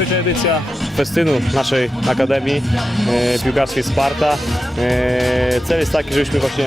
trzecia edycja festynu naszej Akademii e, Piłkarskiej Sparta. E, cel jest taki, żebyśmy właśnie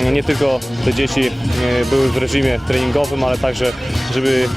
mm, nie tylko te dzieci e, były w reżimie treningowym, ale także, żeby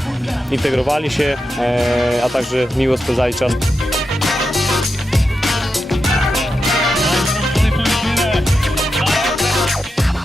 integrowali się, e, a także miło spędzali czas.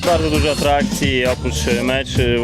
Bardzo dużo atrakcji, oprócz e, meczy,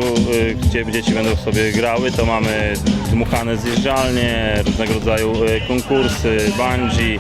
gdzie dzieci będą sobie grały, to mamy dmuchane zjeżdżalnie, różnego rodzaju e, konkursy, bungee,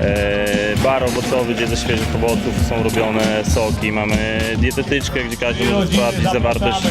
e, bar owocowy, gdzie ze świeżych owoców są robione soki, mamy dietetyczkę, gdzie każdy może sprawdzić zawartość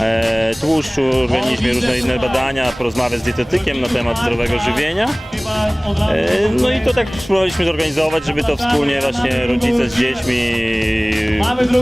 e, tłuszczu organizmie, różne inne badania, porozmawiać z dietetykiem na temat zdrowego żywienia. E, No i to tak spróbowaliśmy zorganizować, żeby to wspólnie właśnie rodzice z dziećmi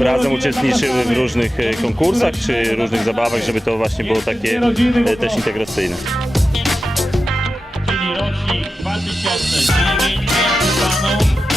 razem uczestniczyły w różnych e, konkursach czy różnych zabawach, żeby to właśnie było takie też integracyjne. czyli rocznik 2009 panów.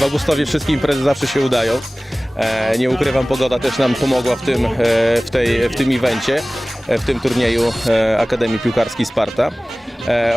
W Augustowie wszystkie imprezy zawsze się udają. E, nie ukrywam, pogoda też nam pomogła w tym, e, w tej, w tym evencie, e, w tym turnieju Akademii Piłkarskiej Sparta.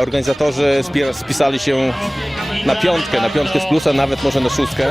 Organizatorzy spisali się na piątkę, na piątkę z plusa, nawet może na szóstkę,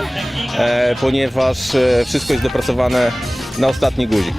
ponieważ wszystko jest dopracowane na ostatni guzik.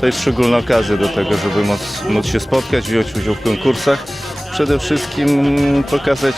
To jest szczególna okazja do tego, żeby móc, móc się spotkać, wziąć udział w konkursach. Przede wszystkim pokazać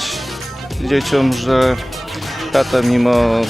dzieciom, że tata mimo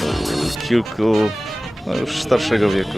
kilku no już starszego wieku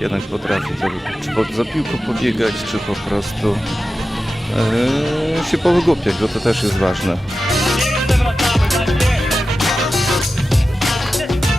jednak potrafi czy po, za piłką pobiegać, czy po prostu e, się powygłupiać, bo to też jest ważne.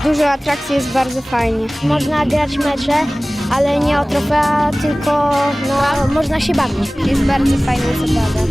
Dużo atrakcji jest bardzo fajnie. Można grać mecze, ale nie o trofea, tylko no, można się bawić. Jest bardzo fajna zabawa.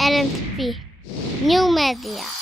RNTV New Media